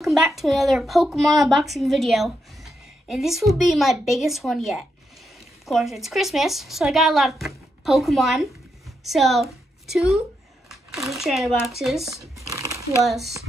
Welcome back to another Pokemon unboxing video. And this will be my biggest one yet. Of course, it's Christmas, so I got a lot of Pokemon. So, two of the trainer boxes plus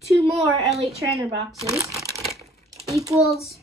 two more Elite Trainer boxes equals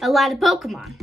a lot of Pokemon.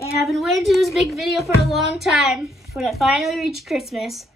And I've been waiting to do this big video for a long time when it finally reached Christmas.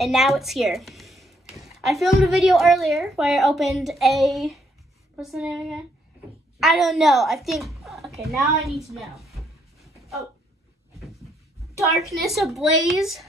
And now it's here. I filmed a video earlier where I opened a, what's the name again? I don't know. I think, okay, now I need to know. Oh, Darkness Ablaze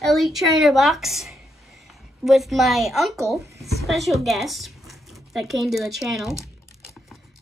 Elite Trainer box with my uncle, special guest that came to the channel.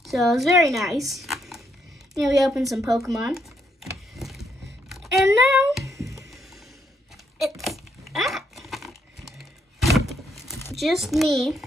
So it was very nice. You know, we opened some Pokemon. And now, it's ah, just me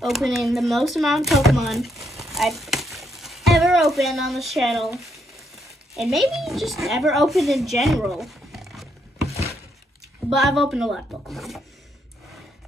opening the most amount of Pokemon I've ever opened on this channel. And maybe just ever opened in general. But I've opened a lot of Pokemon.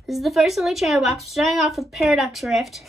This is the first Elite Trainer box, starting off with Paradox Rift.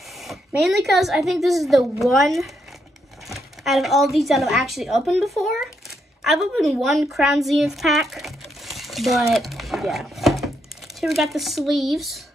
Mainly because I think this is the one out of all these that I've actually opened before. I've opened one Crown Zenith pack, but yeah. So here we got the sleeves,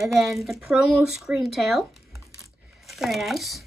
and then the promo Scream Tail. Very nice.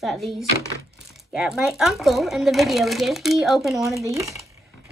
Got these. Yeah, my uncle in the video we did, he opened one of these.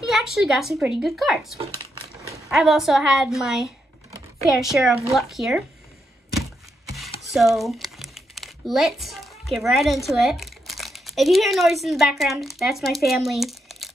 He actually got some pretty good cards. I've also had my fair share of luck here. So let's get right into it. If you hear noise in the background, that's my family.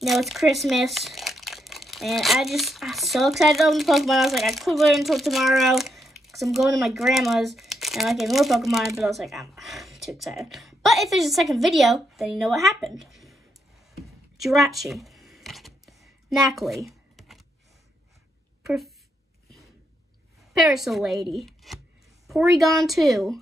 You know, it's Christmas. And I just, I'm so excited to open the Pokemon. I was like, I could wait until tomorrow because I'm going to my grandma's and I get more Pokemon. But I was like, I'm too excited. But if there's a second video, then you know what happened. Jirachi. Nacli. Perf Parasol Lady. Porygon 2.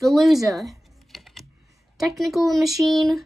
Veluza. Technical Machine.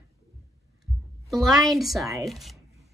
Blindside.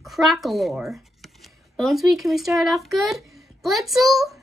Crocalor. Bonesweet, can we start off good? Blitzle.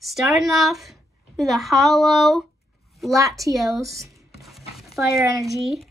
Starting off with a hollow Latios. Fire Energy.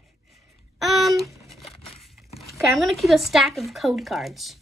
Um, okay, I'm going to keep a stack of code cards.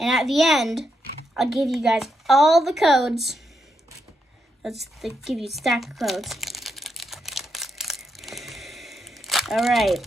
And at the end, I'll give you guys all the codes. Let's give you stack of codes. All right.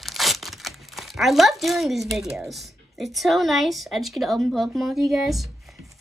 I love doing these videos. It's so nice. I just get to open Pokemon with you guys.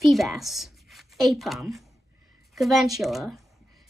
Feebas, Aipom, Galvantula,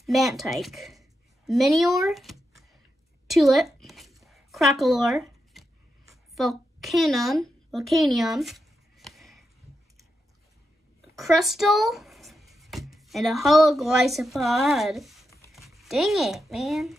Mantyke, Minior, Tulip, Crocalor, Volcanon, Volcanion, Crustle, and a Hologlycopod. Dang it, man.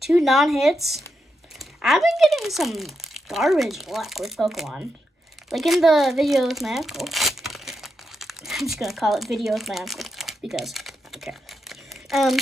Two non-hits. I've been getting some garbage luck with Pokemon. Like in the video with my uncle. I'm just gonna call it video with my uncle because I don't care. Um,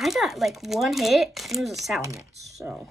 I got like one hit and it was a Salamence, so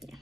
yeah.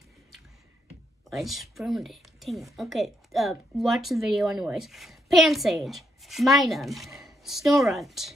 I just ruined it. Dang it. Okay, uh, watch the video anyways. Pansage, Minun, Snorunt,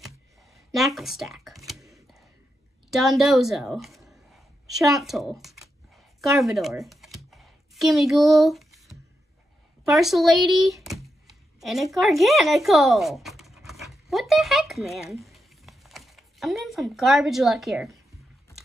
Naclstack, Dondozo, Chantal, Garbodor, Gimmighoul, Parcel Lady, and a Garganacl. What the heck, man? I'm getting some garbage luck here.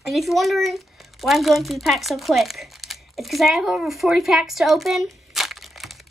And if you're wondering why I'm going through the packs so quick, it's because I have over 40 packs to open.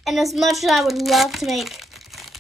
And as much as I would love to make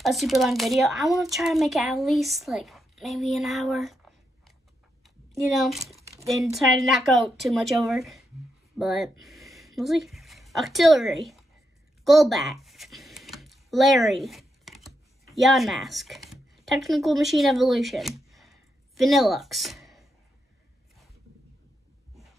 a super long video, I want to try to make it at least like maybe an hour. You know, and try to not go too much over. But we'll see. Artillery, Golbat, Larry, Yamask, Technical Machine Evolution, Vanilluxe,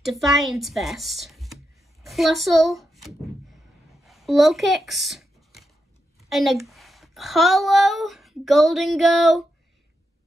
Defiance Vest, Plusle, Lokix, and a Hollow Gholdengo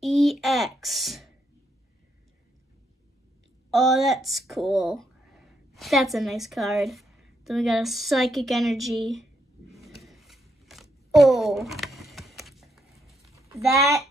EX. Oh, that's cool. That's a nice card. Then we got a Psychic Energy. Oh. That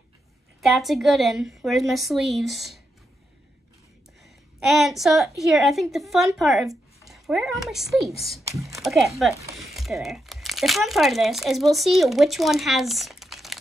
That's a good one. Where's my sleeves? And so here, I think the fun part of where are my sleeves? Okay, but they're there. The fun part of this is we'll see which one has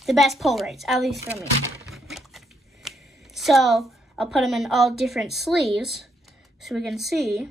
the best pull rates, at least for me. So I'll put them in all different sleeves so we can see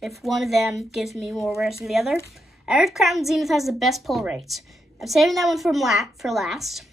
if one of them gives me more wears than the other. I heard Crown Zenith has the best pull rates. I'm saving that one from la for last.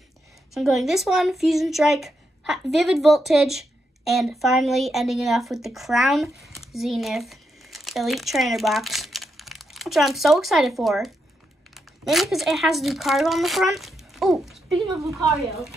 I'm going this one, Fusion Strike, Vivid Voltage, and finally ending it off with the Crown Zenith Elite Trainer Box, which I'm so excited for. Mainly because it has Lucario on the front. Oh, speaking of Lucario,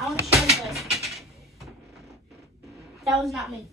I want to show you this. That was not me.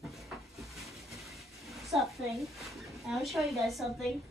Something. I want to show you guys something.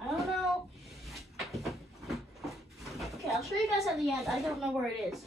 I don't know. Okay, I'll show you guys at the end. I don't know where it is.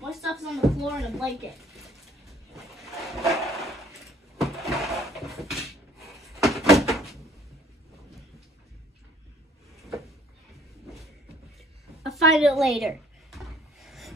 My stuff's on the floor in a blanket. I'll find it later.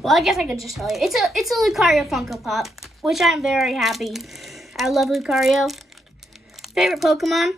Well, I guess I could just tell you. It's a it's a Lucario Funko Pop, which I'm very happy. I love Lucario. Favorite Pokemon?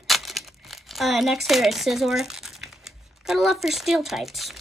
Uh, next favorite is Scizor. Got a love for steel types.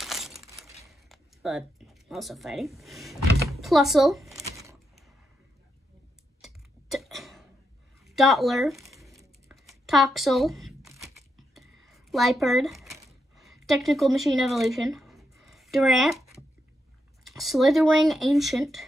But also fighting. Plusle. Dottler. Toxel. Liepard. Technical Machine Evolution. Durant. Slitherwing Ancient.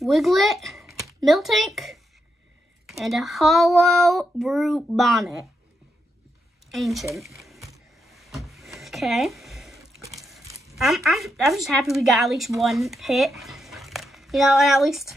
Wiglett. Miltank. And a Hollow Brute Bonnet. Ancient. Okay. I'm, I'm, I'm just happy we got at least one hit. You know, at least,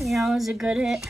you know, it was a good hit.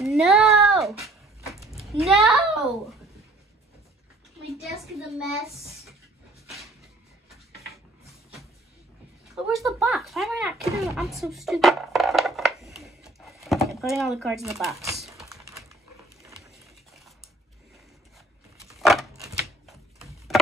No! No! My desk is a mess. But where's the box? Why am I not kidding? I'm so stupid. I'm putting all the cards in the box.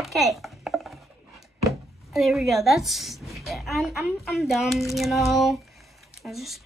Okay. There we go. That's I'm I'm I'm dumb, you know. I just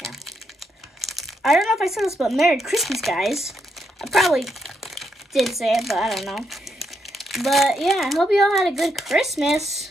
yeah. I don't know if I said this, but Merry Christmas, guys. I probably did say it, but I don't know. But yeah, I hope you all had a good Christmas.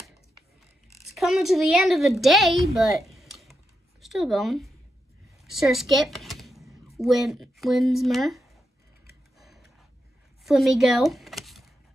It's coming to the end of the day, but still going. Surskit, Whim Whimsmer, Flamigo,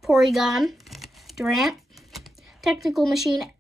Porygon, Durant, Technical Machine,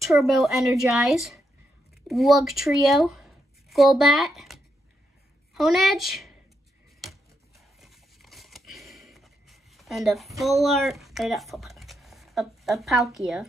Turbo Energize, Wugtrio, Golbat, Honedge, and a full art, or not full a, a Palkia.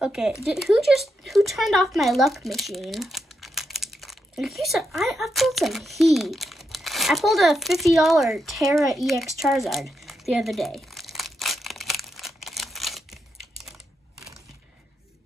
Okay, did, who just, who turned off my luck machine? I pulled some heat. I pulled a $50 Tera EX Charizard the other day.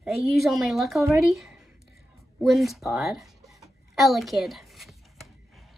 I use all my luck already. Whimsipod, Elekid,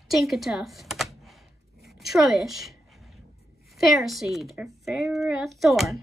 Tinkatuff, Trubbish, Ferroseed, or Ferrothorn,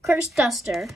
Curse Duster,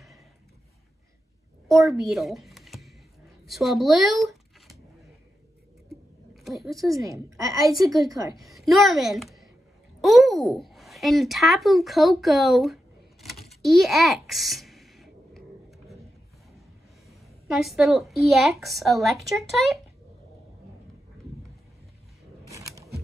Orbeetle, Swablu. Wait, what's his name? I, I, it's a good card. Norman. Ooh, and Tapu Koko EX. Nice little EX electric type.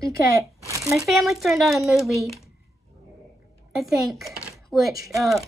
Okay, my family turned on a movie, I think, which, uh,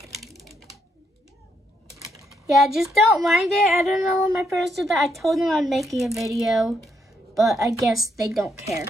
yeah, just don't mind it. I don't know when my parents did that. I told them I'm making a video, but I guess they don't care.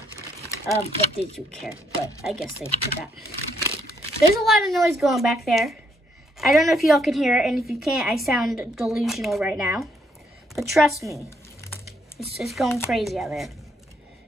Um, but they do care, but I guess they forgot. There's a lot of noise going back there. I don't know if y'all can hear it, and if you can't, I sound delusional right now. But trust me, it's, it's going crazy out there.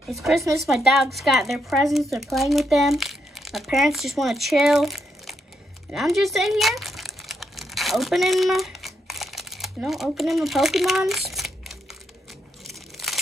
It's Christmas. My dogs got their presents. They're playing with them. My parents just want to chill. And I'm just in here opening my, you know, opening my Pokemons.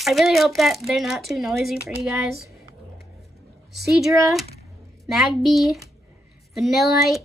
I really hope that they're not too noisy for you guys. Seadra, Magby, Vanillite,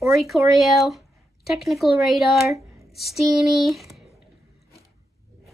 Oricorio, Technical Radar, Steenee,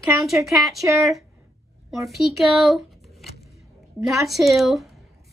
Counter Catcher, Morpeko, Natu,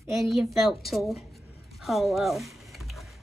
and Yveltal Hollow.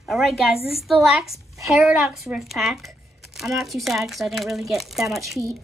Alright guys, this is the Lax Paradox Rift Pack. I'm not too sad because I didn't really get that much heat.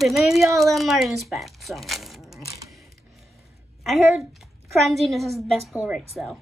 But maybe all of them are this bad, so... I heard Zenith has the best pull rates though.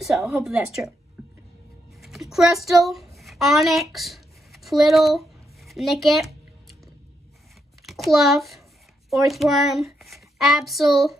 So, hopefully that's true. Crystal, Onix, Flittle, Nickit, Cluff, Orthworm, Absol,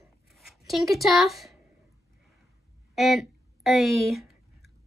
Tinkatuff, and a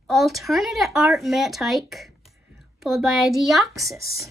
alternate art Mantyke, pulled by a Deoxys.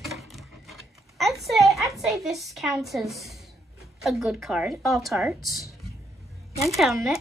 I'd say I'd say this counts as a good card. All tarts. I'm counting it.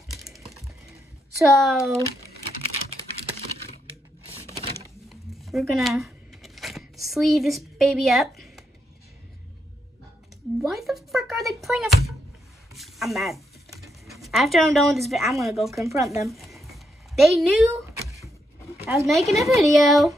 So we're gonna sleeve this baby up. Why the frick are they playing us? I'm mad. After I'm done with this video, I'm gonna go confront them. They knew I was making a video.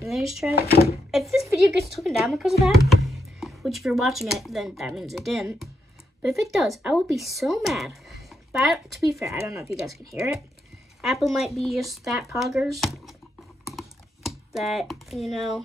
And they just tried. If this video gets taken down because of that, which if you're watching it, then that means it didn't. But if it does, I will be so mad. But to be fair, I don't know if you guys can hear it. Apple might be just that poggers that, you know,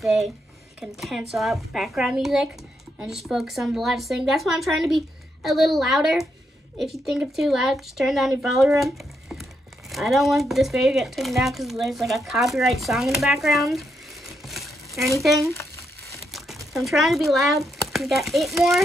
they can cancel out background music and just focus on the loudest thing. That's why I'm trying to be a little louder. If you think it's too loud, just turn down your volume. I don't want this video to get taken down because there's like a copyright song in the background or anything. So I'm trying to be loud. We got eight more,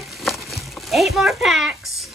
eight more packs.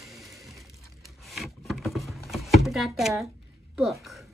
We got the book.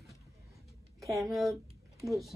Okay, I'm gonna,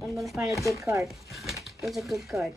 I'm gonna find a good card. Where's a good card?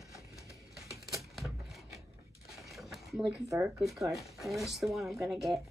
I'm looking for a good card. That's the one I'm gonna get.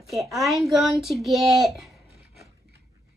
Okay, I'm going to get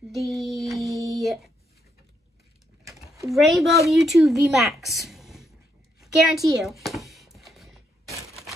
the Rainbow Mewtwo VMAX. Guarantee you.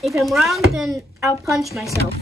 If I'm wrong, then I'll punch myself.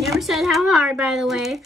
Never said how hard, by the way.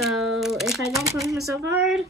So, if I don't punch myself hard,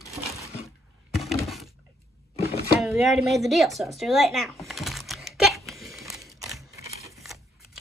I mean, we already made the deal, so it's too late now. Okay.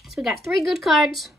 So we got three good cards.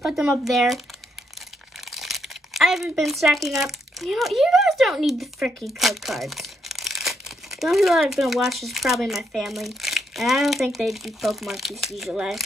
Put them up there. I haven't been stacking up. You know, you guys don't need the freaking code cards. The only people that are going to watch is probably my family. And I don't think they do Pokemon alive.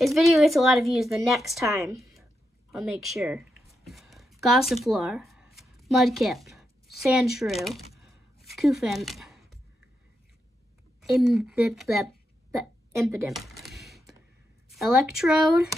This video gets a lot of views the next time. I'll make sure. Gossifleur, Mudkip, Sandshrew, Kufin, Impidimp, Electrode,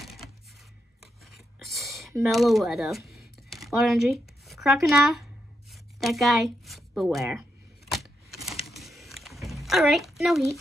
Meloetta, Water Croconaw, that guy, Beware. All right, no heat.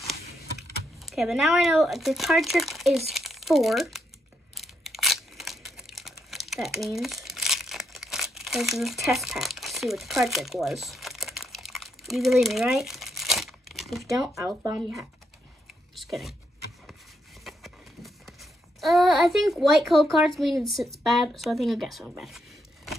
Okay, but now I know the card trick is four. That means this is a test pack to see what the project was. You believe me, right? If you don't, I'll bomb your hat. Just kidding. Uh, I think white code cards means it's bad, so I think I guess I'm bad.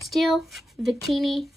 Steel, Victini,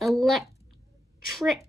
Electric,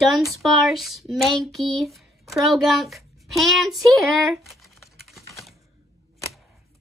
Dunsparce, Mankey, Croagunk, Pansear,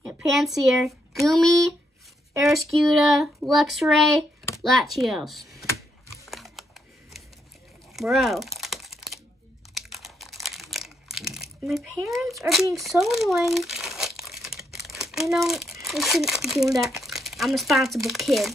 yeah, Pansear, Goomy, Arrokuda, Luxray, Latios. Bro. My parents are being so annoying. I know I shouldn't be doing that. I'm a responsible kid.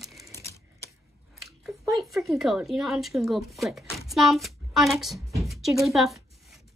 White freaking code. You know, I'm just gonna go quick. Snom, Onix, Jigglypuff,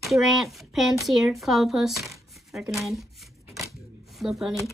Durant, Pansear, Clobbopus, Arcanine, Lopunny,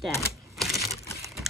Dad.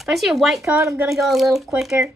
If I see a white code, I'm gonna go a little quicker.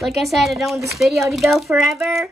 Like I said, I don't want this video to go forever.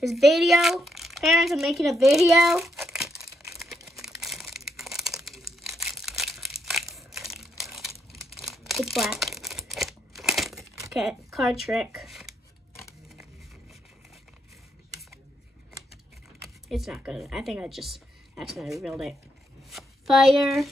This video, parents, I'm making a video. It's black. Okay, card trick. It's not good. I think I just accidentally revealed it. Fire,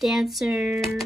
Dancer,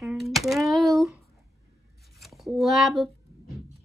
Pangro, Glab,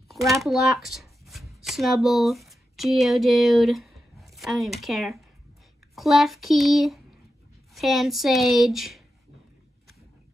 Grapploct, Snubbull, Geodude, I don't even care. Klefki, Pansage,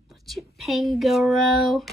what's your Pangoro,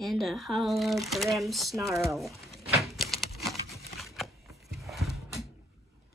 and a hologram snarl.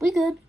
We good.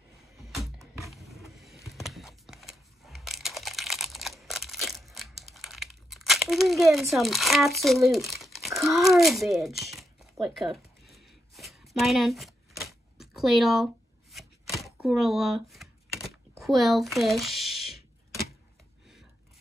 Getting some absolute garbage. White code. Minun, Claydol, Gorilla, Qwilfish,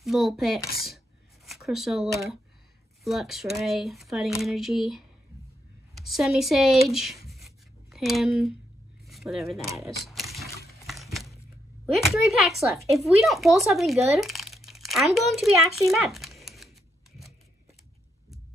Vulpix, Cressola, Luxray, Fighting Energy, Semi-Sage, him, whatever that is. We have three packs left. If we don't pull something good, I'm going to be actually mad.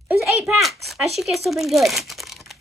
There's eight packs. I should get something good.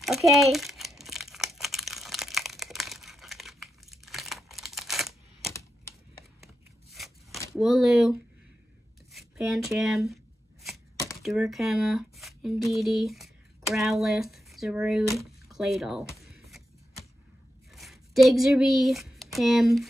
Okay. Wooloo, Pancham, Duracama, Indeedee, Growlithe, Zarude, Claydol. Diggersby, him,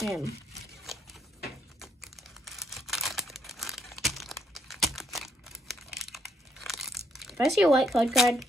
him. I see a white code card,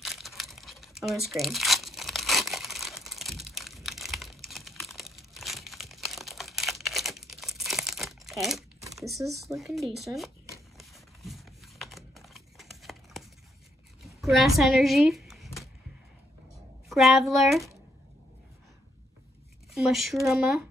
I'm gonna scream. Okay, this is looking decent. Grass Energy, Graveler, Mushrooma,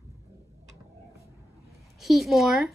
Heatmor,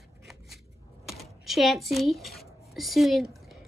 Chansey,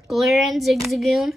Galarian Zigzagoon,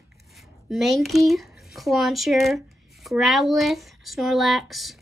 Mankey, Clauncher, Growlithe, Snorlax.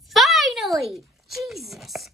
Finally! Jesus!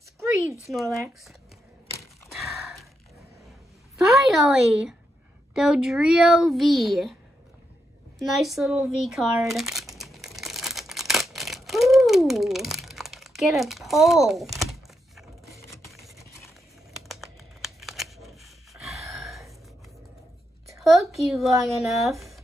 Screw you, Snorlax. Finally! Dodrio V. Nice little V card. Ooh! Get a pull. Took you long enough,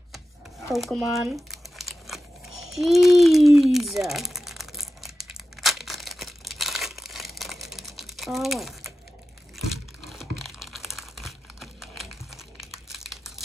Pokemon. Jeez. Oh.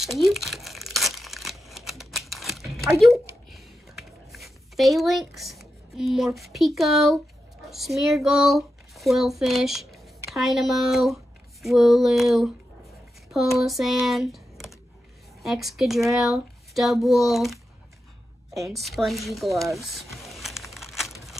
Are you? Are you? Phalanx, Morpeko, Smeargle, Qwilfish, Dynamo, Wooloo, Palossand, Excadrill, Double, and Spongy Gloves.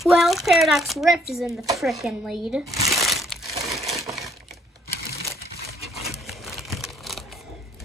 Well, Paradox Rift is in the frickin' lead.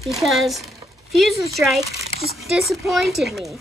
Because Fusion Strike just disappointed me.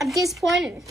I'm disappointed.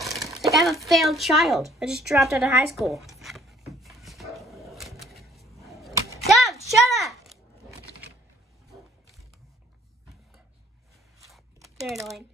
Like I'm a failed child. I just dropped out of high school. Dad, shut up! They're annoying.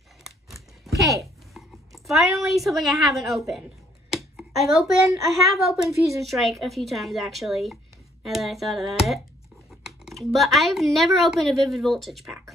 Okay, finally something I haven't opened. I've opened, I have opened Fusion Strike a few times actually, now that I thought about it. But I've never opened a Vivid Voltage pack.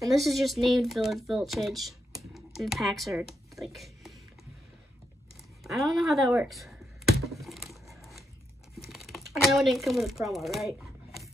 And this is just named Vivid Voltage. And packs are like, I don't know how that works. I know it didn't come with a promo, right?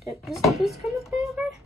Did this, this come with a promo card?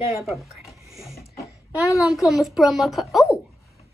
No, no promo card. None of them come with promo card. Oh!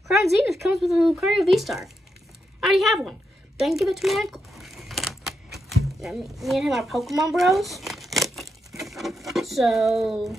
Crown Zenith comes with a Lucario V-Star. I already have one. Then give it to my uncle. Me, me and him are Pokemon bros. So,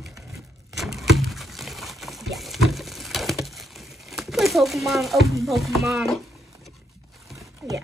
yeah. Play Pokemon, open Pokemon. Yeah.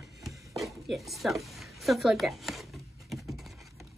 Yeah, stuff. Stuff like that.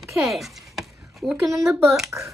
Okay. Looking in the book.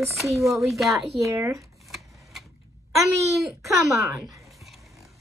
Let's see what we got here. I mean, come on.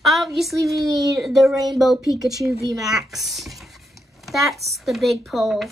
Obviously, we need the Rainbow Pikachu VMAX. That's the big pull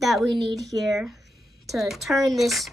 that we need here to turn this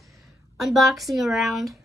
unboxing around.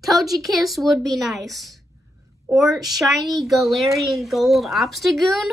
Togekiss would be nice. Or shiny Galarian Gold Obstagoon.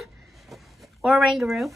Or Rangaroo.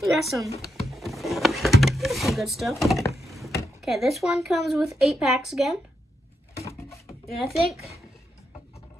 We got some, some good stuff. Okay, this one comes with eight packs again. And I think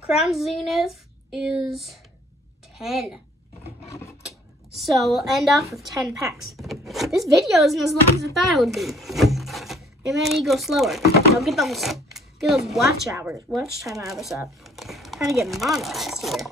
Crown Zenith is 10. So we'll end off with 10 packs. This video isn't as long as I thought it would be. Maybe I need to go slower. I'll get those, get those watch hours, watch time hours up. trying to get monetized here.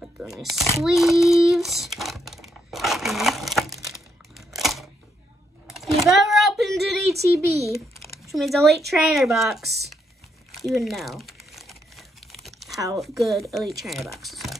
Got the nice sleeves. If you've ever opened an ETB, which means Elite Trainer box, you would know how good Elite Trainer boxes are.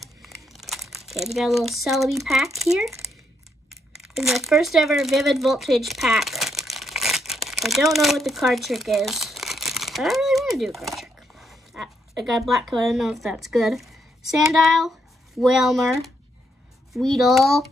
Okay, we got a little Celebi pack here. This is my first ever Vivid Voltage pack. I don't know what the card trick is, I really want to do a card trick. I got black code, I don't know if that's good. Sandile, Wailmer, Weedle,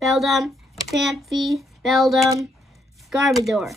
Beldum, Phanpy, Beldum, Garbodor,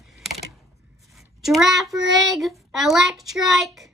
Girafarig, Electrike,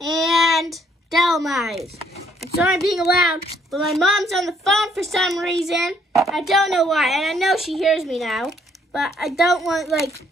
and Dolomize. I'm sorry I'm being loud, but my mom's on the phone for some reason. I don't know why, and I know she hears me now, but I don't want, like,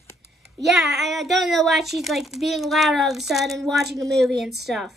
yeah, I don't know why she's, like, being loud all of a sudden watching a movie and stuff.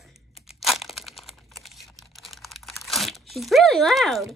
She's really loud.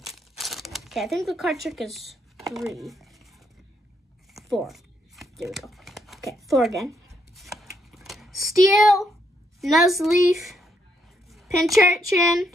Okay, I think the card trick is three. Four. There we go. Okay, four again. Steel, Nuzleaf, Pincurchin,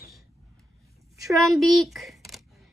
Trumbeak,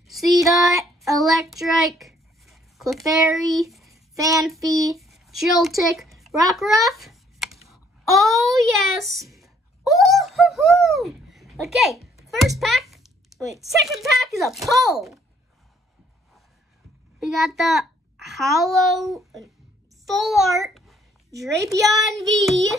Seedot, Electrike, Clefairy, Phanpy, Joltik, Rockruff. Oh, yes. Ooh, Okay, first pack. Wait, second pack is a pull. We got the hollow full art Drapion V.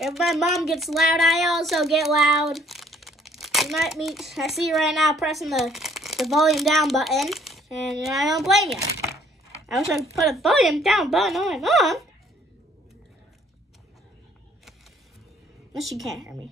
If my mom gets loud, I also get loud. You might be, I see you right now pressing the, the volume down button, and I don't blame you. I wish I could put a volume down button on my mom. Unless she can't hear me.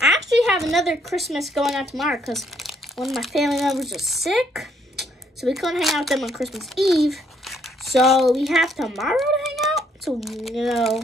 I actually have another Christmas going on tomorrow because one of my family members is sick. So we couldn't hang out with them on Christmas Eve. So we have tomorrow to hang out. So, you know,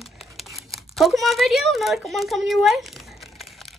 Pokemon video, another one coming your way.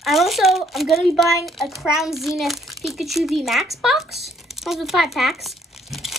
I'm also, I'm going to be buying a Crown Zenith Pikachu V Max box. Comes with five packs.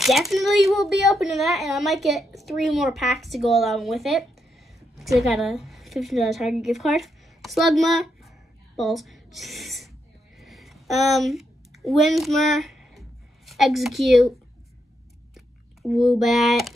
Definitely will be opening that, and I might get three more packs to go along with it. Because I got a $15 Target gift card. Slugma, balls. um, Whismur, Exeggcute, Woobat,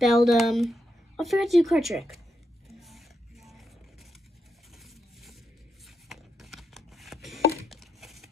Beldum. I forgot to do card trick.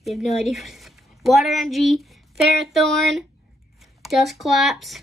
You have no idea. Water Energy, Ferrothorn, Dusclops,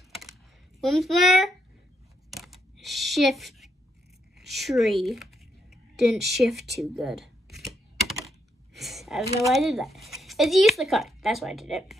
Whismur, Shift Tree. Didn't shift too good. I don't know why I did that. It's used the card. That's why I did it.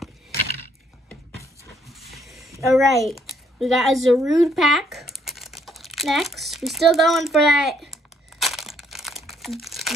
All right. We got a Zarude pack next. We're still going for that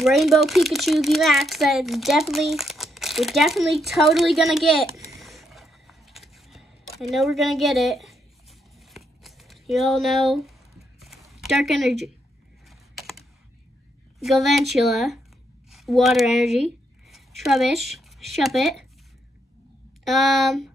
Rainbow Pikachu VMAX that is definitely we're definitely totally gonna get. I know we're gonna get it. You all know Dark Energy. Galvantula, Water Energy, Trubbish, Shuppet, um,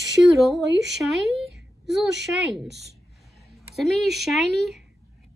Choodle. Are you shiny? There's little shines. Does that mean he's shiny?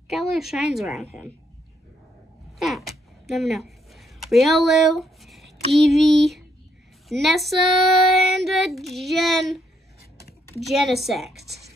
Got little shines around him. Yeah, never know. Riolu, Eevee, Nessa, and a Gen Genesect.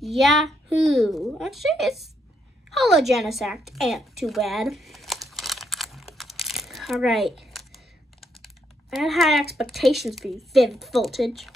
Yahoo! Actually, it's Holo Genesect. Ain't too bad. All right. I had high expectations for you, Vivid Voltage.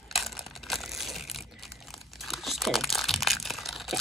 Just kidding. Okay.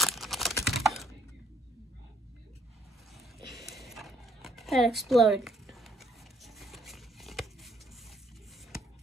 That exploded.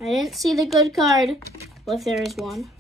I didn't see the good card. Well, if there is one.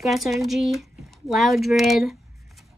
Grass Energy, Loudred,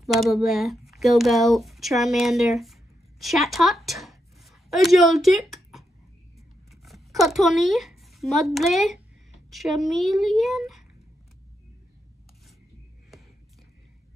blah blah blah. Go Go, Charmander, Chatot, Agiltic, Cottonee, Mudbray, Chameleon,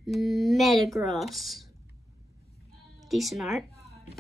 Metagross. Decent art.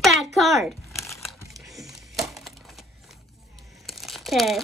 Bad card. Okay.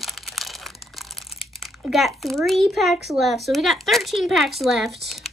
We got three packs left. So we got 13 packs left.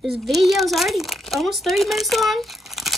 This video is already almost 30 minutes long.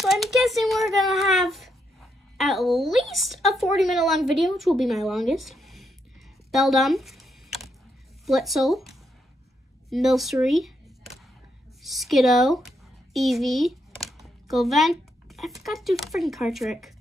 So I'm guessing we're going to have at least a 40 minute long video, which will be my longest. Beldum, Blitzle, Milcery, Skiddo, Eevee, Golvent. I forgot to do freaking card trick.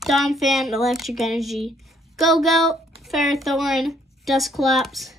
Donphan, Electric Energy, Go-Go, Ferrothorn, Dusclops,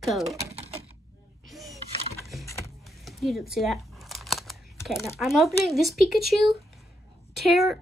Code. You didn't see that. Okay, now I'm opening this Pikachu. Terra,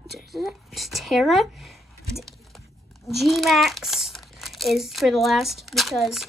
G-Max is for the last because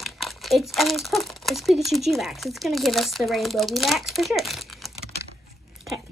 it's, I mean, it's, it's Pikachu G-Max. It's going to give us the Rainbow V-Max for sure. Okay.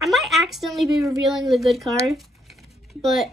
I might accidentally be revealing the good card, but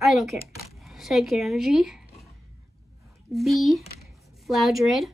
I don't care. Psychic Energy. B. Loudred.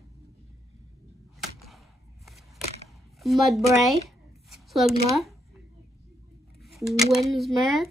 Mudbray. Slugma. Whimsmer.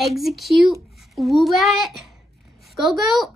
Exeggcute. Woobat. Go-Go.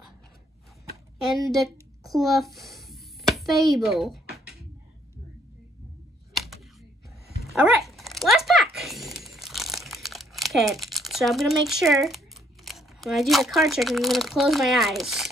And the Clefable. All right, last pack. Okay, so I'm gonna make sure when I do the card trick, I'm gonna close my eyes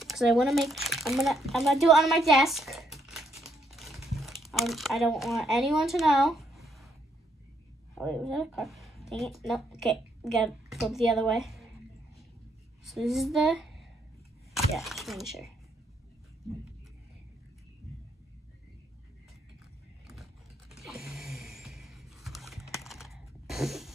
because I want to make. I'm gonna I'm gonna do it on my desk. Um, I don't want anyone to know. Oh wait, was that a car? Dang it! No. Okay, gotta flip the other way. So this is the. Yeah, just making sure.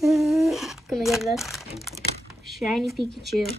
Gonna get this shiny Pikachu,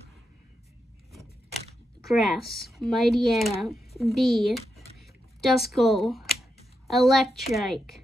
Grass, Mightyena, B, Duskull, Electrike,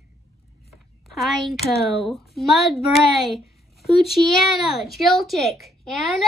Pineco, Mudbray, Poochyena, Jiltic, and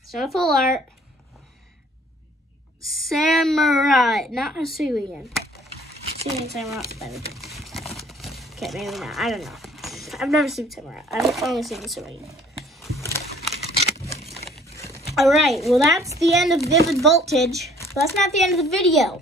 it's art. Samurott, not Hisuian. Hisuian Samurott's better. Okay, maybe not. I don't know. I've never seen Samurott. I've only seen Hisuian. Alright, well that's the end of Vivid Voltage. But that's not the end of the video.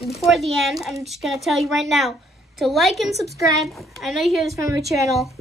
Before the end, I'm just going to tell you right now to like and subscribe. I know you hear this from my channel.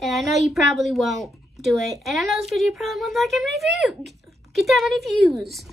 And I know you probably won't do it. And I know this video probably won't not get many views. Get that many views.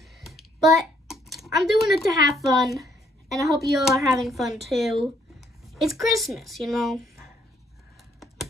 But I'm doing it to have fun. And I hope you all are having fun too. It's Christmas, you know.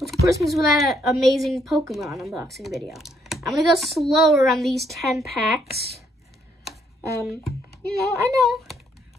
It's Christmas without an amazing Pokemon unboxing video? I'm gonna go slower on these 10 packs. Um, you know, I know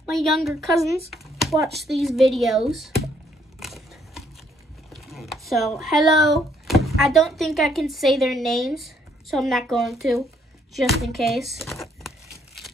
my younger cousins watch these videos. So, hello. I don't think I can say their names, so I'm not going to, just in case.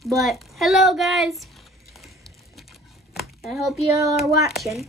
But, hello, guys. I hope you all are watching.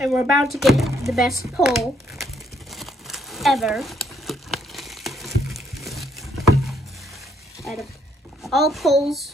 And we're about to get the best pull ever. Out of all pulls.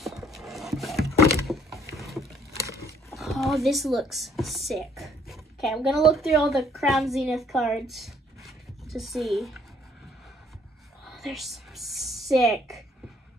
Oh, this looks sick. Okay, I'm gonna look through all the Crown Zenith cards to see. Oh, there's some sick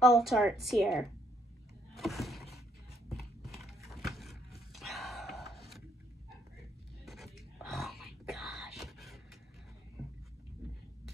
alt arts here. Oh my gosh.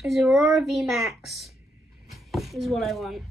There's Aurora VMAX is what I want.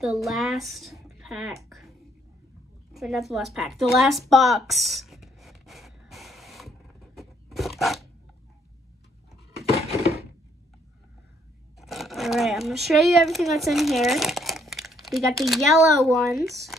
The last pack. Or not the last pack. The last box. Alright, I'm going to show you everything that's in here. We got the yellow ones.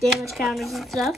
damage counters and stuff.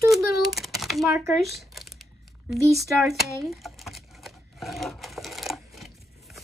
Two little markers. V-Star thing.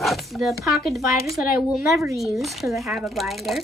The pocket dividers that I will never use because I have a binder.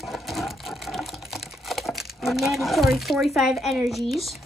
The mandatory 45 energies.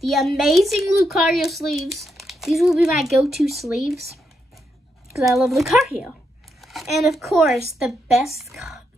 The amazing Lucario sleeves. These will be my go-to sleeves because I love Lucario. And of course, the best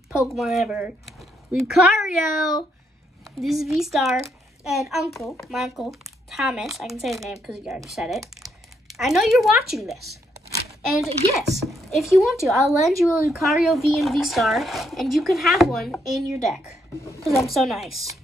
Pokemon ever, Lucario. This is V-Star and Uncle, my Uncle Thomas. I can say his name because he already said it. I know you're watching this. And yes, if you want to, I'll lend you a Lucario V and V-Star, and you can have one in your deck. Because I'm so nice.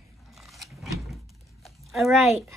Alright.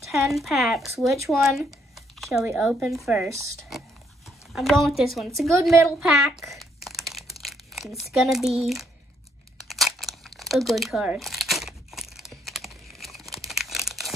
10 packs. Which one shall we open first? I'm going with this one. It's a good middle pack. It's gonna be a good card.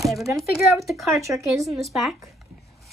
Okay, we're gonna figure out what the card trick is in this pack.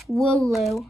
Wooloo,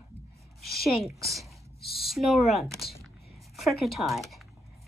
Shinx, Snorunt, Kricketot,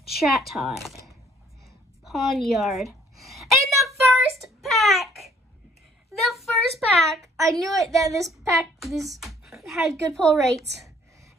Chatot, Pawniard. In the first pack! The first pack! I knew it that this pack this had good pull rates.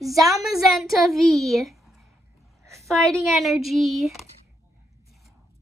Zamazenta V, Fighting Energy,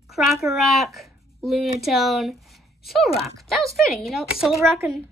Krokorok, Lunatone, Solrock. That was fitting, you know, Solrock and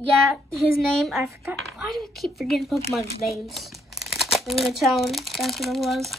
yeah, his name, I forgot. Why do I keep forgetting Pokemon's names? I'm gonna tell him that's what it was.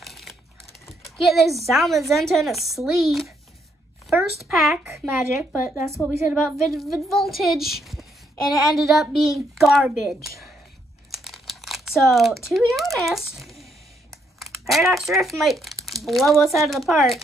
Get this Zamazenta in a sleeve. First pack magic, but that's what we said about Vid, Vid Voltage. And it ended up being garbage. So, to be honest, Paradox Rift might blow us out of the park.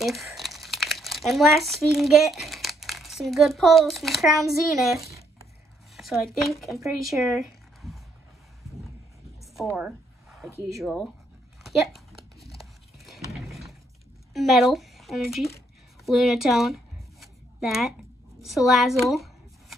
If, unless we can get some good pulls from Crown Zenith. So I think, I'm pretty sure, four, like usual. Yep. Metal, Energy, Lunatone, that, Salazzle,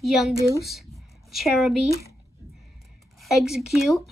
Yungoos, Cherubi, Exeggcute,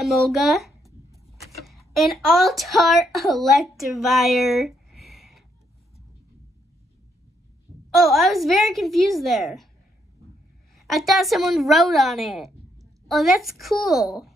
Emolga, an Alt Art Electivire. Oh, I was very confused there. I thought someone wrote on it. Oh, that's cool.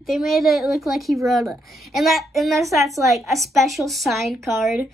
They made it look like he wrote it. And that unless that's like a special signed card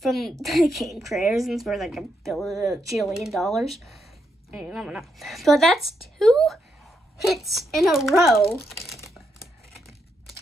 from the game creators and it's worth like a billion dollars. I don't know. But that's two hits in a row.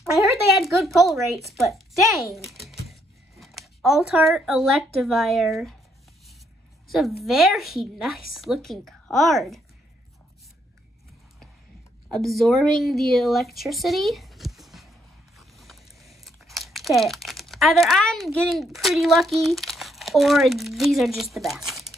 I heard they had good pull rates, but dang. Alt Art Electivire. It's a very nice looking card. Absorbing the electricity. Okay, either I'm getting pretty lucky or these are just the best.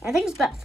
I think it's both.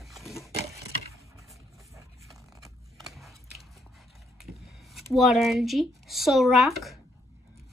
Water Energy, Solrock,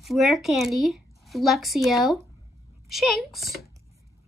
Rare Candy, Luxio, Shinx,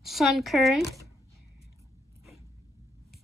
Sunkern,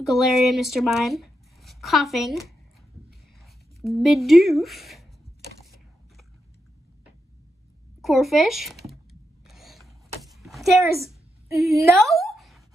Galarian Mr. Mime, Koffing, Bidoof, Corphish. There is no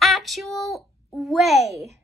actual way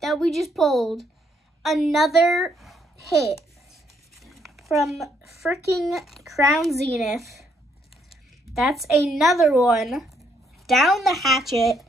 that we just pulled another hit from freaking Crown Zenith. That's another one. Down the hatchet.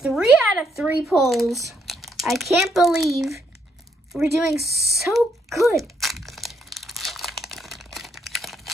Three out of three pulls. I can't believe we're doing so good.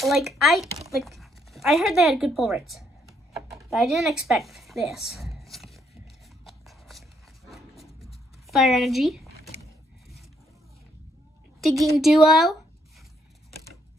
Like, I, like, I heard they had good pull rates. But I didn't expect this. Fire Energy. Digging Duo.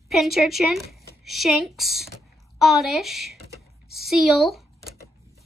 Pincurchin. Shanks. Oddish. Seel.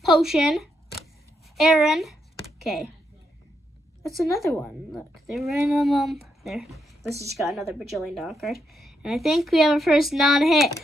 Potion. Aron. Okay. That's another one. Look, they're random. Um, there. This just got another bajillion dollar card. And I think we have a first non-hit.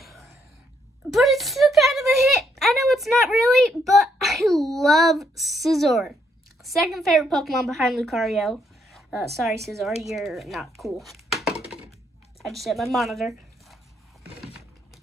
But it's still kind of a hit. I know it's not really, but I love Scizor. Second favorite Pokemon behind Lucario. Uh, sorry, Scizor, you're not cool. I just hit my monitor.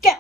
Go.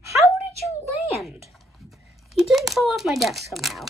How did you land? You didn't fall off my desk somehow.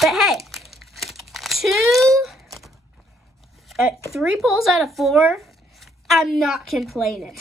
But hey, two, uh, three pulls out of four, I'm not complaining.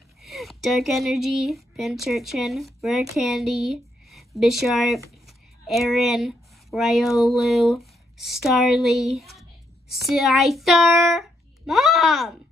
Dark Energy, Pincurchin, Rare Candy, Bisharp, Aron, Riolu, Starly, Scyther, Mom,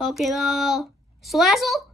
Pokeball, Salazzle,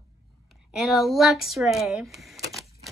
and a Luxray.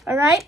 Alright,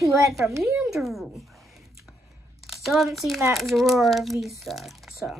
we went from medium to room. Still haven't seen that Zorora V-Star, so.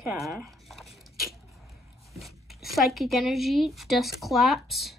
Okay. Psychic Energy, Dusclops,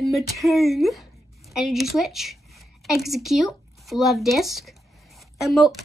Matern, Energy Switch, Exeggcute, Love Disc, emote,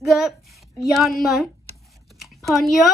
Emolga, Yanma, Ponyo!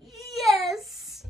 Yes!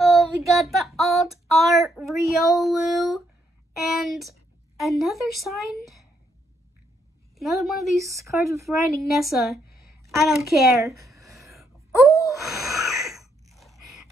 Oh, we got the alt art Riolu and another sign. Another one of these cards with writing Nessa. I don't care. Oh!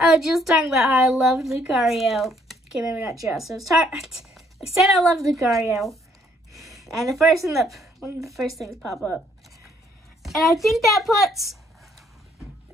I was just talking about how I love Lucario. Okay, maybe not just. I was talking. I said I love Lucario, and the first thing that one of the first things pop up, and I think that puts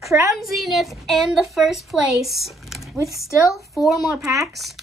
Crown Zenith in the first place with still four more packs.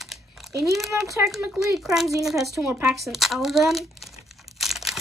And even though technically Crown Zenith has two more packs than all of them,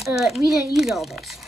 uh, we didn't use all of those.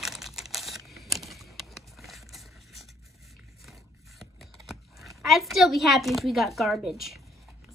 I'd still be happy if we got garbage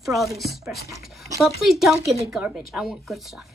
for all these fresh packs. But please don't give me garbage. I want good stuff.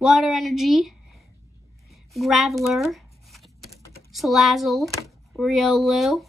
Water Energy, Graveler, Salazzle, Riolu,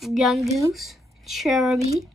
Yungoos, Cherubi,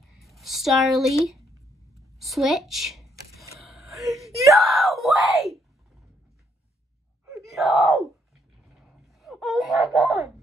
Starly, Switch. No way! No! Oh my god!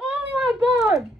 Oh my god!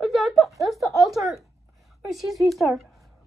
That's the altar? Or excuse me, star.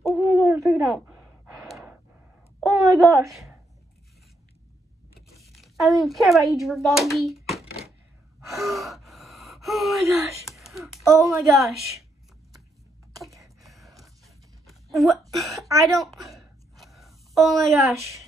Oh my god, I'm freaking out. Oh my gosh. I don't even care about you, Dragongi. Oh my gosh. Oh my gosh. What? I don't. Oh my gosh.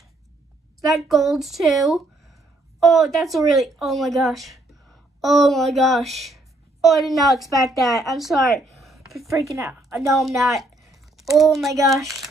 That gold too? Oh, that's really. Oh my gosh. Oh my gosh. Oh, I did not expect that. I'm sorry for freaking out. No, I'm not. Oh my gosh.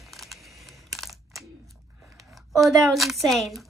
Oh, that was insane.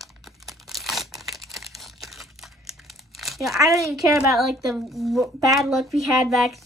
You know, I don't even care about like the bad luck we had back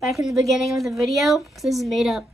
back in the beginning of the video. This is made up.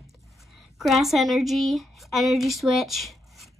Grass Energy, Energy Switch,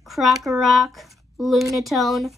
Krokorok, Lunatone,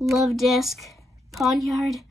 Luvdisc, Pawniard,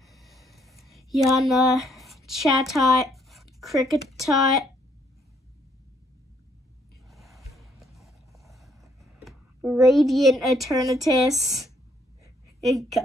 Yanma, Chatot, Kricketot, Radiant Eternatus, and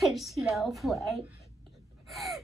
There's no way.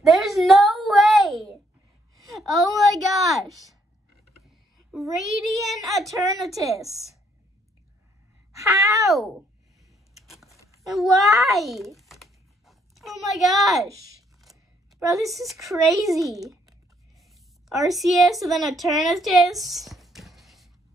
There's no way. Oh my gosh. Radiant Eternatus. How? And why? Oh my gosh. Bro, this is crazy. Arceus and then Eternatus.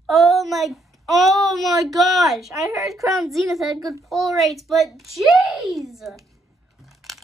Oh my, oh my gosh. I heard Crown Zenith had good pull rates, but jeez.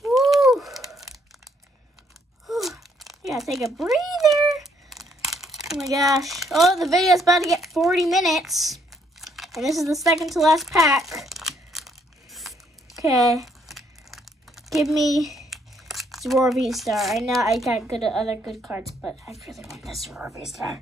Woo. Yeah, take a breather. Oh my gosh. Oh, the video's about to get 40 minutes. And this is the second to last pack. Okay. Give me Zorora V-Star. I know I got good at other good cards, but I really want this Zorora V-Star.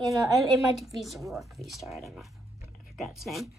You know, it, might be Zorora V-Star. I don't know. I forgot its name.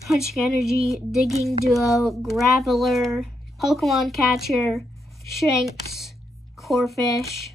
Punching Energy, Digging Duo, Graveler, Pokemon Catcher, Shanks, Corphish,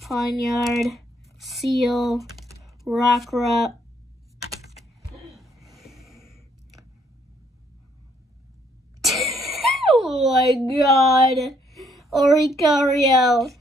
Pawniard, Seel, Rockruff. oh my god. Oricorio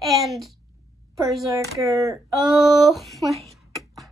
and Berserker. Oh my god.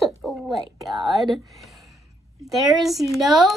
Oh my god. There is no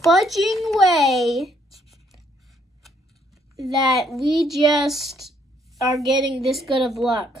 fudging way that we just are getting this good of luck.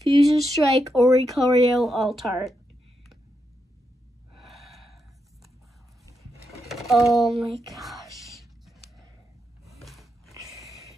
Fusion Strike Oricorio Altart. Oh my gosh.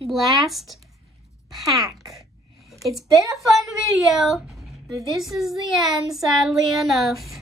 Last pack. It's been a fun video, but this is the end, sadly enough.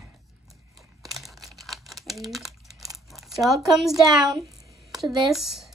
And it all comes down to this.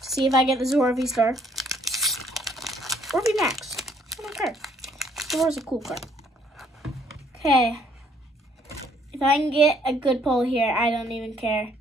See if I get the Zora V-Star. Or V-Max. I oh don't care. Zora's a cool card. Okay. If I can get a good pull here, I don't even care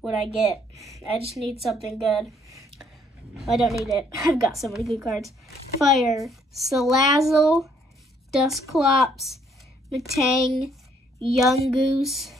what I get. I just need something good. I don't need it. I've got so many good cards. Fire, Salazzle, Dusclops, Matang, Yungoos,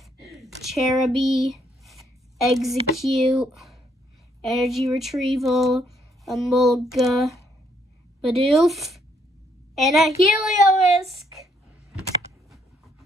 Cherubi, Exeggcute, Energy Retrieval, Emolga, Bidoof, and a Heliolisk.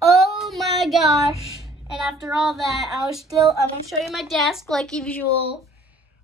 Oh my gosh. And after all that, I was still, I'm to show you my desk like usual.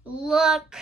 Look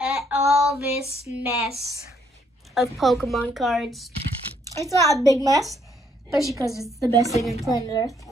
at all this mess of Pokemon cards. It's not a big mess, especially because it's the best thing on planet Earth.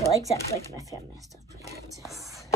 Well, except like my family stuff.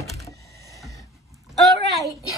All right,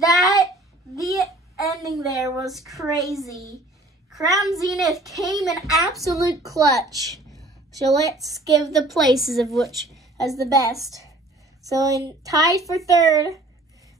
that the ending there was crazy. Crown Zenith came in absolute clutch. So let's give the places of which has the best. So in tied for third,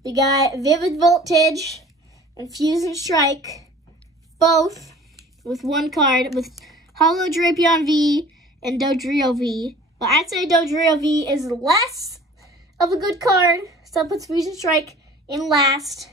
we got Vivid Voltage and Fusion Strike, both with one card with Holo Drapion V and Dodrio V. But I'd say Dodrio V is less of a good card, so it puts Fusion Strike in last.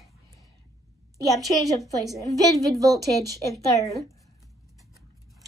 Yeah, I'm changing up places. Vivid Voltage in third.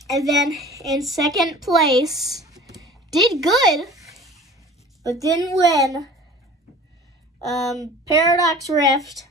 And then in second place, did good, but didn't win. Um, Paradox Rift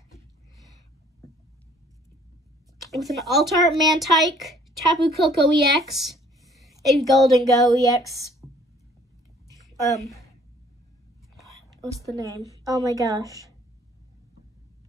with an Altart Mantyke, Tapu Koko EX, and Gholdengo EX. Um, what's the name? Oh my gosh.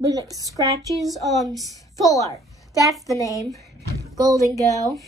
It scratches, um, full art. That's the name. Gholdengo.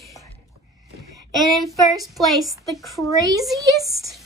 And in first place, the craziest,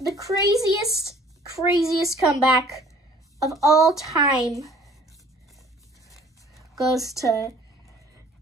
the craziest, craziest comeback of all time goes to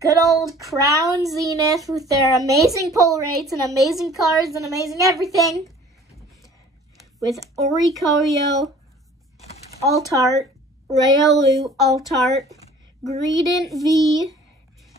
good old Crown Zenith with their amazing pull rates and amazing cards and amazing everything. With Oricorio, Altart, Riolu, Altart, Greedent V,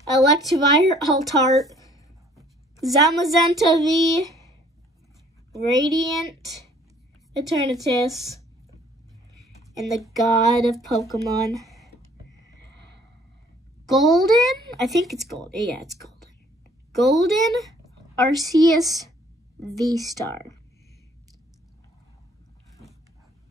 Electivire, Altart, Zamazenta V, Radiant, Eternatus, and the God of Pokemon. Golden, I think it's golden. Yeah, it's golden. Golden Arceus V-Star.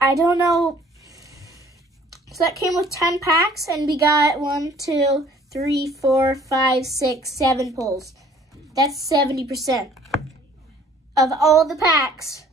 I don't know. So that came with 10 packs, and we got one, two, three, four, five, six, seven pulls. That's 70% of all the packs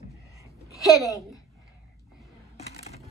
hitting.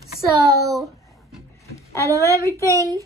So, out of everything,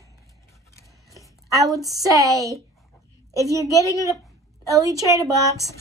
I would say if you're getting an Elite Trainer box,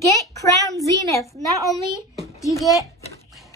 get Crown Zenith. Not only do you get,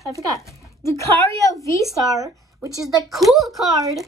I forgot, Lucario V-Star, which is the cool card,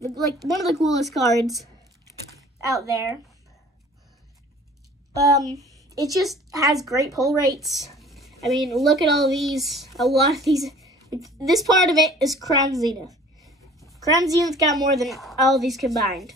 like one of the coolest cards out there. Um, it just has great pull rates. I mean, look at all these. A lot of these. This part of it is Crown Zenith. Crown Zenith got more than all these combined.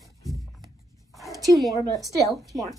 Two more, but still, it's more.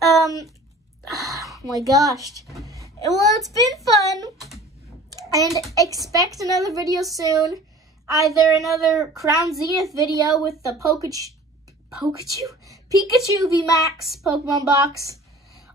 Um, oh my gosh. Well, it's been fun. And expect another video soon. Either another Crown Zenith video with the Pikachu, Pikachu, Pikachu VMAX Pokemon box,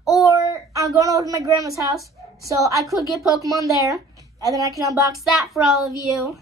or I'm going over to my grandma's house, so I could get Pokemon there, and then I can unbox that for all of you.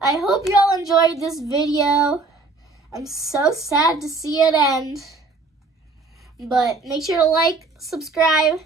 I hope you all enjoyed this video. I'm so sad to see it end. But make sure to like, subscribe.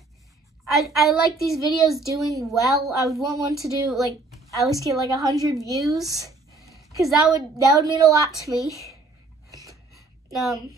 I, I like these videos doing well. I want one to do like at least get like a hundred views. Cause that would that would mean a lot to me. Um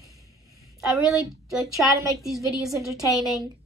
I really like try to make these videos entertaining,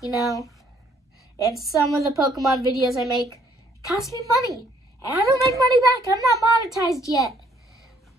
you know. And some of the Pokemon videos I make cost me money. And I don't make money back. I'm not monetized yet.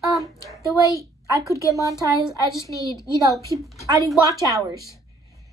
Um, the way I could get monetized, I just need, you know, people. I need watch hours.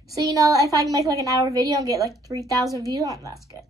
So, you know, if I can make like an hour video and get like 3,000 views on that's good.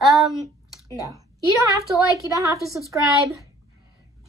um, no. You don't have to like, you don't have to subscribe.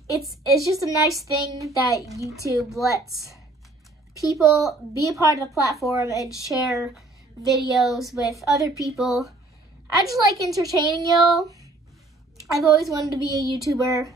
It's, it's just a nice thing that YouTube lets people be a part of the platform and share videos with other people. I just like entertaining y'all. I've always wanted to be a YouTuber.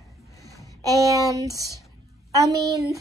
And, I mean,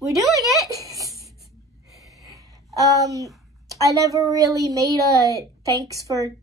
we're doing it. um, I never really made a thanks for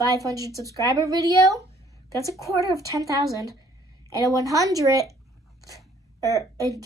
2,500 subscriber video. That's a quarter of 10,000. And a 100, or a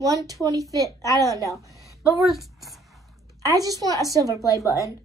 125th, I don't know. But we're, I just want a silver play button.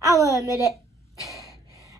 I'm gonna admit it.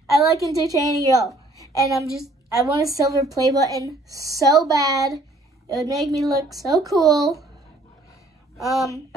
I like entertaining y'all. And I'm just, I want a silver play button so bad. It would make me look so cool. Um,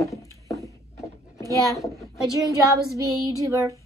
yeah, my dream job is to be a YouTuber.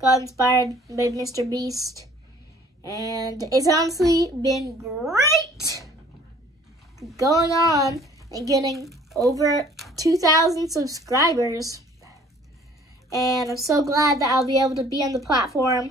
Got inspired by Mr. Beast. And it's honestly been great going on and getting over 2,000 subscribers. And I'm so glad that I'll be able to be on the platform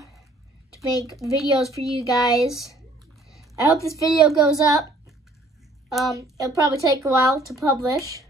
to make videos for you guys. I hope this video goes up. Um, it'll probably take a while to publish.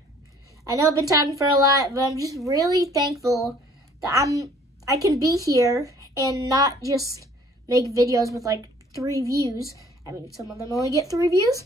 I know I've been talking for a lot, but I'm just really thankful that I'm I can be here and not just make videos with like three views. I mean, some of them only get three views,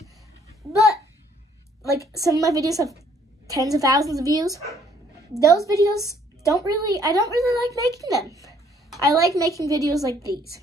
but like some of my videos have tens of thousands of views. Those videos don't really, I don't really like making them. I like making videos like these,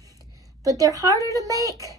but they're harder to make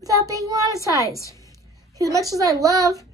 without being monetized. As much as I love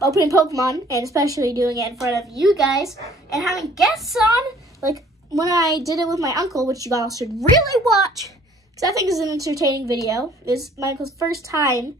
opening Pokemon, and especially doing it in front of you guys, and having guests on, like when I did it with my uncle, which you guys should really watch, because I think it's an entertaining video. It's my uncle's first time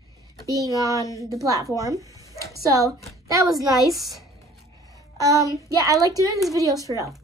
being on the platform. So, that was nice. Um, yeah, I like doing these videos for y'all.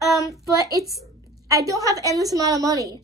Um, but it's, I don't have endless amount of money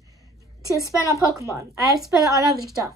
to spend on Pokemon. I spend it on other stuff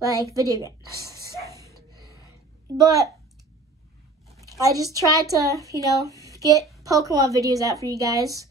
like video games. But I just tried to, you know, get Pokemon videos out for you guys.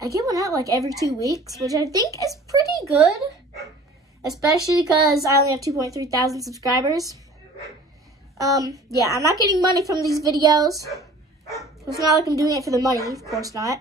I get one out like every two weeks, which I think is pretty good. Especially because I only have 2.3 thousand subscribers. Um, yeah, I'm not getting money from these videos. It's not like I'm doing it for the money, of course not.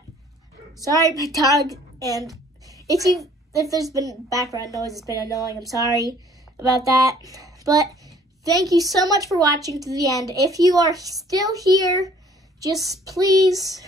Sorry, my dog, and if you if there's been background noise, it's been annoying. I'm sorry about that. But thank you so much for watching to the end. If you are still here, just please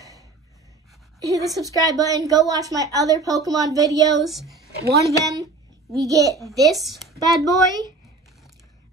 hit the subscribe button. Go watch my other Pokemon videos. One of them, we get this bad boy.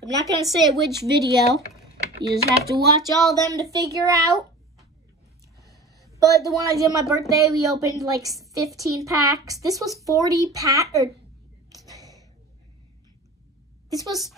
I'm not going to say which video. You just have to watch all of them to figure out. But the one I did my birthday, we opened like 15 packs. This was 40 pack or this was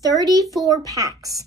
34 packs.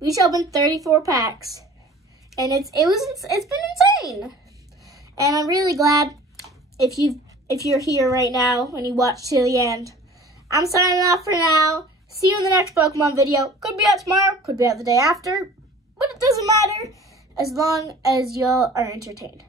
We each opened 34 packs. And it's it was it's been insane. And I'm really glad if you if you're here right now and you watch to the end. I'm signing off for now. See you in the next Pokemon video. Could be out tomorrow, could be out the day after, but it doesn't matter as long as y'all are entertained.